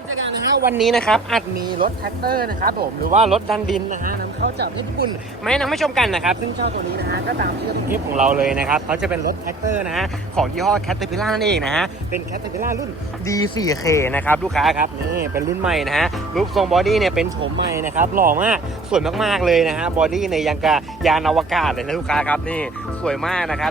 วันนี้นะครับอาจมีรถแท็กเตอร์นะครับผมหรือว่ารถดันดินนะฮะนำเข้าจากญี่ปุ่นไม่นำไม่ชมกันนะครับ ซึ่งเจ้าตัวนี้นะฮะก็ตามชื่อคลิปของเราเลยนะครับเขาจะเป็นรถแท็กเตอร์นะฮะของยี่ห้อ Caterpillar นั่นเองนะฮะเป็น Caterpillar รุ่น D4K นะครับลูกค้าครับนี่เป็นรุ่นใหม่นะฮะ รูปทรงบอดี้เนี่ยเป็นโฉมใหม่นะครับหล่อมากสวยมากๆเลยนะฮะบอดี้ในยังกายานอวกาศเลยนะลูกค้าครับนี่สวยมากนะครับ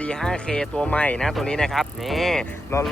D5K ตัวใหม่นะตัวนี้นะครับนี่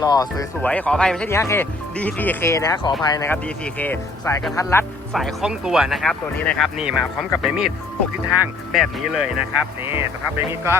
หล่อๆสวยๆขออภัยไม่ใช่ D5K D4K นะฮะขออภัยนะครับ D4K สายกระทัดรัดสายคล้องตัวนะครับ ตัวนี้นะครับนี่มาพร้อมกับใบมีด6ทิศทางแบบนี้เลยนะครับนี่สภาพใบมีดก็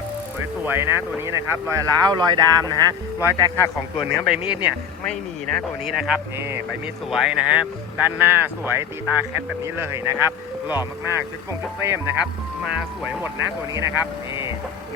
สวยๆนะตัวนี้นะครับรอยร้าวรอยดามนะฮะรอยแตกหักของตัวเนื้อใบมีดเนี่ยไม่มีนะตัวนี้นะครับนี่ใบมีดสวยนะฮะด้านหน้าสวยตีตาแคทแบบนี้เลยนะครับหล่อมากๆชุดฟงชุดเฟรมนะครับมาสวยหมดนะตัวนี้นะครับนี่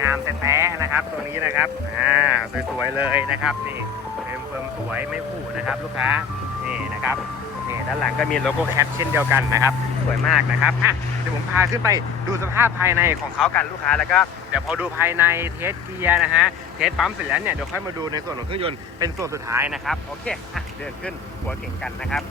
งามแท้ๆนะครับ ตัวนี้นะครับอ่าสวยๆเลยนะครับนี่เฟิร์มเฟิร์มสวยไม่ผูนะครับลูกค้านี่นะครับ นี่ด้านหลังก็มีโลโก้แคทเช่นเดียวกันนะครับสวยมากนะครับอะเดี๋ยวผมพาขึ้นไปดูสภาพภายในของเขากันลูกค้าแล้วก็เดี๋ยวพอดูภายในเทสเกียร์นะฮะเทสปั๊มเสร็จแล้วเนี่ยเดี๋ยวค่อยมาดูในส่วนของเครื่องยนต์เป็นส่วนสุดท้ายนะครับโอเคอะเดินขึ้นหัวเก่งกันนะครับ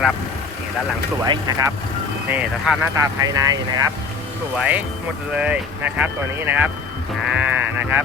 ครับนี่ด้านหลังสวยนะครับนี่สภาพหน้าตาภายในนะครับ สวยหมดเลยนะครับ ตัวนี้นะครับอ่านะครับ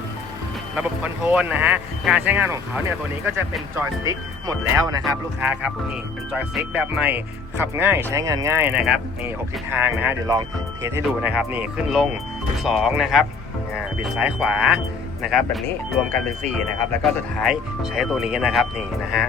ระบบคอนโทรลนะฮะ การใช้งานของเขาเนี่ยตัวนี้ก็จะเป็นจอยสติ๊กหมดแล้วนะครับ ลูกค้าครับนี่เป็นจอยสติ๊กแบบใหม่ขับง่ายใช้งานง่ายนะครับนี่หกทิศทางนะฮะเดี๋ยวลองเทสให้ดูนะครับนี่ขึ้นลงสองนะครับอ่าบิดซ้ายขวานะครับแบบนี้รวมกันเป็น 4 นะครับ แล้วก็สุดท้ายใช้ตัวนี้นะครับนี่นะฮะ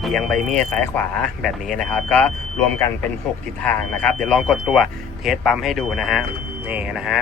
เอียงใบมีดซ้ายขวาแบบนี้นะครับ ก็รวมกันเป็น 6 ทิศทางนะครับ เดี๋ยวลองกดตัวเทสปั๊มให้ดูนะฮะนี่นะฮะ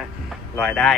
ลอยได้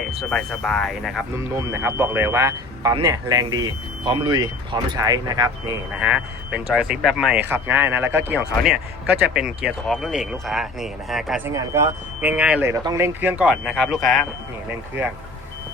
สบายๆนะครับนุ่มๆนะครับบอกเลยว่าปั๊มเนี่ยแรงดีพร้อมลุยพร้อมใช้นะครับนี่นะฮะเป็นจอยสติ๊กแบบใหม่ขับง่ายนะแล้วก็เกียร์ของเขาเนี่ยก็จะเป็นเกียร์ทอร์กนั่นเองลูกค้านี่นะฮะการใช้งานก็ง่าย ๆ เลยเราต้องเร่งเครื่องก่อนนะครับลูกค้านี่เร่งเครื่อง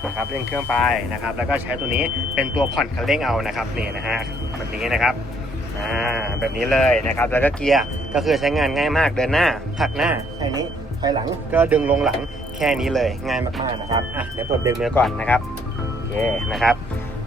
นะครับเร่งเครื่องไปนะครับแล้วก็ใช้ตัวนี้เป็นตัวผ่อนคันเร่งเอานะครับนี่นะฮะแบบนี้นะครับอ่าแบบนี้เลยนะครับแล้วก็เกียร์ก็คือใช้งานง่ายมากเดินหน้าผักหน้าแค่นี้ อยหลังก็ดึงลงหลังแค่นี้เลยง่ายมากๆนะครับอะเดี๋ยวปลดเบรกมือก่อนนะครับโอเคนะครับ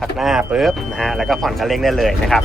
พักหน้าปุ๊บนะฮะแล้วก็ผ่อนคันเร่งได้เลยนะครับ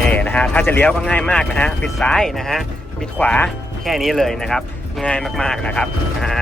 นี่นะฮะถ้าจะเลี้ยวก็ง่ายมากนะฮะปิดซ้ายนะฮะปิดขวาแค่นี้เลยนะครับ ง่ายมากๆนะครับอ่า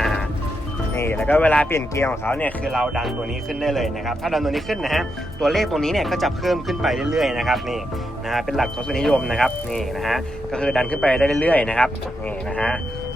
นี่แล้วก็เวลาเปลี่ยนเกียร์ของเขาเนี่ยคือเราดันตัวนี้ขึ้นได้เลยนะครับถ้าดันตัวนี้ขึ้นนะฮะตัวเลขตรงนี้เนี่ยก็จะเพิ่มขึ้นไปเรื่อยๆนะครับนี่นะฮะเป็นหลักทศนิยมนะครับนี่นะฮะก็คือดันขึ้นไปได้เรื่อยๆนะครับนี่นะฮะ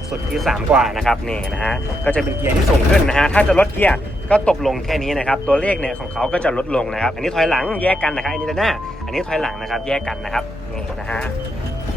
สุดที่ 3 กว่านะครับนี่นะฮะก็จะเป็นเกียร์ที่สูงขึ้นนะฮะถ้าจะลดเกียร์ก็ตกลงแค่นี้นะครับตัวเลขเนี่ยของเขาก็จะลดลงนะครับ อันนี้ถอยหลังแยกกันนะครับอันนี้ด้านหน้า อันนี้ถอยหลังนะครับแยกกันนะครับนี่นะฮะ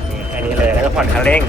นี่แค่นี้เลยแล้วก็ผ่อนคันเร่ง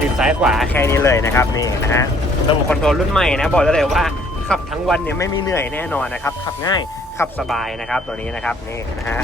ติดซ้ายขวาแค่นี้เลยนะครับนี่นะฮะ ระบบคอนโทรลรุ่นใหม่นะบอกได้เลยว่าขับทั้งวันเนี่ยไม่มีเหนื่อยแน่นอนนะครับ ขับง่ายขับสบายนะครับตัวนี้นะครับนี่นะฮะ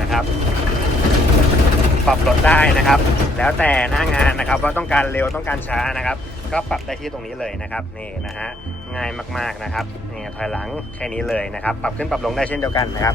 นะครับ ปรับลดได้นะครับ แล้วแต่หน้างานนะครับว่าต้องการเร็วต้องการช้านะครับ ก็ปรับได้ที่ตรงนี้เลยนะครับนี่นะฮะง่ายมากๆนะครับนี่ถอยหลังแค่นี้เลยนะครับ ปรับขึ้นปรับลงได้เช่นเดียวกันนะครับ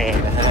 นี่นะฮะ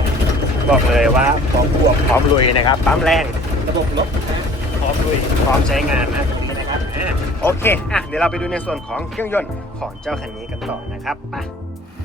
บอกเลยว่าพร้อมบวกพร้อมลุยนะครับปั๊มแรงระบบลบนะพร้อมลุยพร้อมใช้งานนะ นะครับโอเคอะเดี๋ยวเราไปดูในส่วนของเครื่องยนต์ของเจ้าคันนี้กันต่อนะครับไป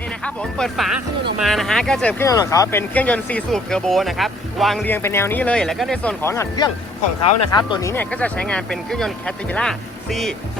นี่นะครับผมเปิดฝาเครื่องยนต์ออกมานะฮะก็เจอเครื่องยนต์ของเขาเป็นเครื่องยนต์4สูบเทอร์โบนะครับวางเรียงเป็นแนวนี้เลย แล้วก็ในส่วนของหัดเครื่องของเขานะครับตัวนี้เนี่ยก็จะใช้งานเป็นเครื่องยนต์ Caterpillar C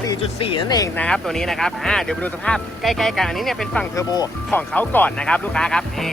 4.4 นั่นเองนะครับตัวนี้นะครับอ่าเดี๋ยวไปดูสภาพใกล้ๆกันอันนี้เนี่ยเป็นฝั่งเทอร์โบของเขาก่อนนะครับลูกค้าครับนี่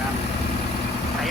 ครับ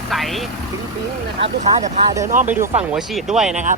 ใสๆปิ๊งๆนะครับลูกค้าเดี๋ยวพาเดินอ้อมไปดูฝั่งหัวฉีดด้วยนะครับ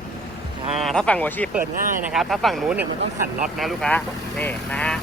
อ่าถ้าฝั่งหัวฉีดเปิดง่ายนะครับ ถ้าฝั่งนู้นเนี่ยมันต้องขันน็อตนะลูกค้านี่นะฮะ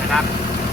นะครับ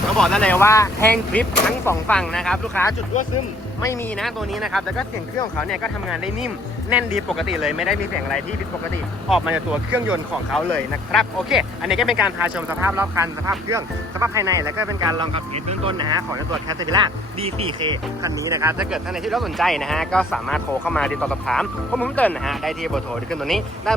ต้องบอกได้เลยว่าแห้งกริปทั้งสองฝั่งนะครับ ลูกค้าจุดรั่วซึมไม่มีนะตัวนี้นะครับแล้วก็เสียงเครื่องของเขาเนี่ยก็ทำงานได้นิ่ม แน่นดีปกติเลยไม่ได้มีเสียงอะไรที่ผิดปกติ ออกมาจากตัวเครื่องยนต์ของเขาเลยนะครับโอเค อันนี้ก็เป็นการพาชมสภาพรอบคันสภาพเครื่องสภาพภายใน แล้วก็เป็นการลองขับเทสเบื้องต้นนะฮะของตัว c a t e r p i l l a r D4K คันนี้นะครับถ้าเกิดท่านใดที่รับสนใจนะฮะก็สามารถโทรเข้ามาติดต่อสอบถามข้อมูลเพิ่มเติมนะฮะได้ที่เบอร์โทรที่ขึ้นตัวนี้ด้าน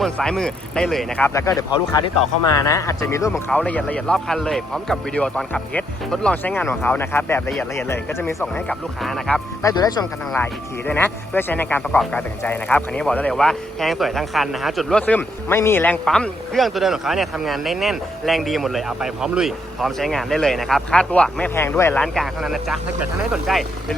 บนซ้ายมือได้เลยนะครับแล้วก็เดี๋ยวพอลูกค้าที่ต่อเข้ามานะอาจจะมีรูปของเขาละเอียดละเอียดรอบคันเลยพร้อมกับวิดีโอตอนขับเทสทดลองใช้งานของเขานะครับแบบละเอียดละเอียดเลยก็จะมีส่งให้กับลูกค้านะครับได้ดูได้ชมกันทางไลน์อีกทีด้วยนะเพื่อใช้ในการประกอบการตัดสินใจนะครับคันนี้บอกได้เลยว่าแพงสวยทั้งคันนะฮะจุดรั่วซึมไม่มีแรงปั๊มเครื่องตัวเดินของเขาเนี่ยทำงานได้แน่นแรงดีหมดเลยเอาไปพร้อมลุยพร้อมใช้งานได้เลยนะครับค่าตัวไม่แพงด้วยร้านกลางเท่านั้นนะจ๊ะถ้าเกิดท่านใดสนใจอย่า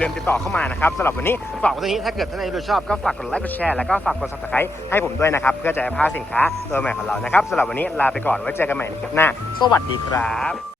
ลืมติดต่อเข้ามานะครับสำหรับวันนี้ฝากไว้ตรงนี้ถ้าเกิดท่านใดดูชอบก็ฝากกดไลค์กดแชร์แล้วก็ฝากกด subscribe ให้ผมด้วยนะครับเพื่อจะได้พลาดสินค้าตัวใหม่ของเรานะครับสำหรับวันนี้ลาไปก่อนไว้เจอกันใหม่ในคลิปหน้า สวัสดีครับ